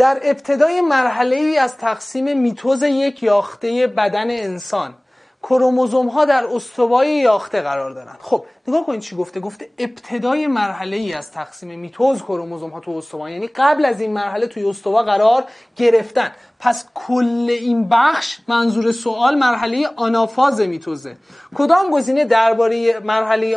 در ابتدای مرحله ای از تقسیم میتوز یک یاخته بدن انسان. کروموزوم ها در استوای یاخته قرار دارن خب نگاه کنید چی گفته. گفته ابتدای مرحله ای از تقسیم میتوز کروموزوم ها تو استوا یعنی قبل از این مرحله توی استوا قرار گرفتن. پس کل این بخش منظور سوال مرحله آنافاز میتوزه. کدام گزینه درباره مرحله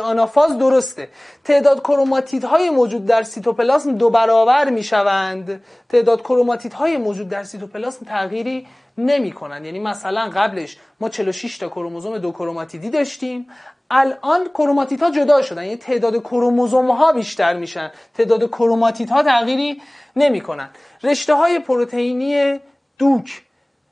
آنافاز درسته؟ تعداد کروماتیدهای موجود در سیتوپلاسم دو برابر می‌شوند. تعداد کروماتیدهای موجود در سیتوپلاسم تغییری نمی‌کنن یعنی مثلا قبلش ما 46 تا کروموزوم دو کروماتیدی داشتیم. الان کروماتیت ها جدا شدن. یعنی تعداد کروموزوم ها بیشتر میشن. تعداد کروماتیت ها تغییری نمی‌کنن. رشته های پروتئینی دوک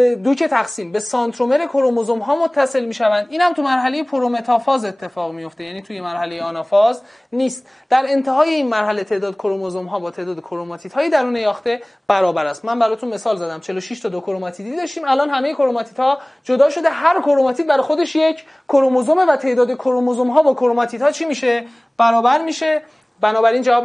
به دوک تقسیم به سانترومر کروموزوم ها متصل می شوند این هم تو مرحله پرومتافاز اتفاق میفته یعنی توی مرحله آنافاز نیست. در انتهای این مرحله تعداد کروموزوم ها با تعداد کروماتیت های درون یاخته برابر است. من براتون مثال زدم 46 تا دو کروماتیدی داشتیم. الان همه کروماتیت ها جدا شده هر کروماتید برای خودش یک کروموزومه و تعداد کروموزوم ها با کروماتیت ها چی میشه؟ برابر میشه. بنابراین جواب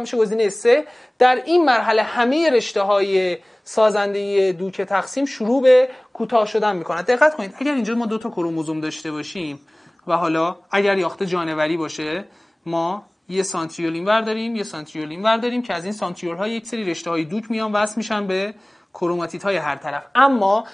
میشه گزینه 3 در این مرحله همه رشته های سازنده دوک تقسیم شروع به کوتاه شدن می‌کنه دقت کنید اگر اینجا ما دو تا کروموزوم داشته باشیم و حالا اگر یاخته جانوری باشه ما یه سانتریول این داریم یه سانتریول این داریم که از این سانتریول ها یک سری رشته های دوک میان وصل میشن به کروماتیت های هر طرف. اما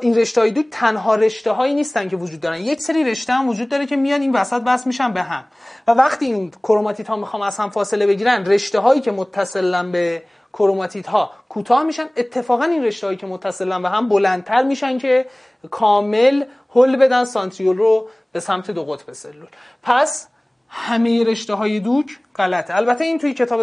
این رشته های دوک تنها رشته هایی نیستن که وجود دارن. یک سری رشته هم وجود داره که میان این وسط وصل میشن به هم. و وقتی این کروماتیت ها می‌خوام از هم فاصله بگیرن رشته هایی که متصلن به کروماتیت ها کوتاه میشن. اتفاقا این رشته هایی که متصلن به هم بلندتر میشن که کامل حل بدن سانتریول رو به سمت دو قطب سلول. پس همه رشته های دوک غلطه. البته این توی کتاب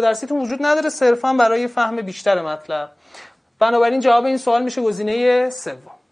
درسیتون وجود نداره. صرفا برای فهم بیشتر مطلب. بنابراین جواب این سوال میشه گزینه سوم.